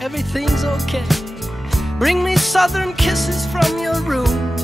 everything's okay. Bring me southern kisses from your room.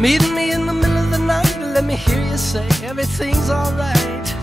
Meet me in the middle of the night, let me hear you say everything's alright.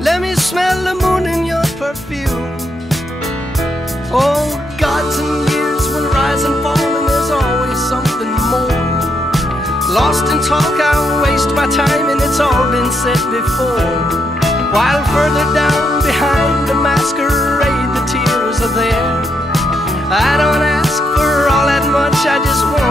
Let me smell the moon in your perfume. Oh, gods and years when rise and fall, and there's always something more. Lost in talk, I waste my time, and it's all been said before. While further down behind the masquerade,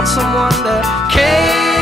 someone that care.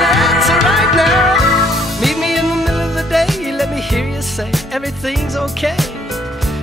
That's alright now. Meet me in the middle of the day, let me hear you say everything's okay.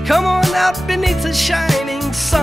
Come on out beneath the shining sun.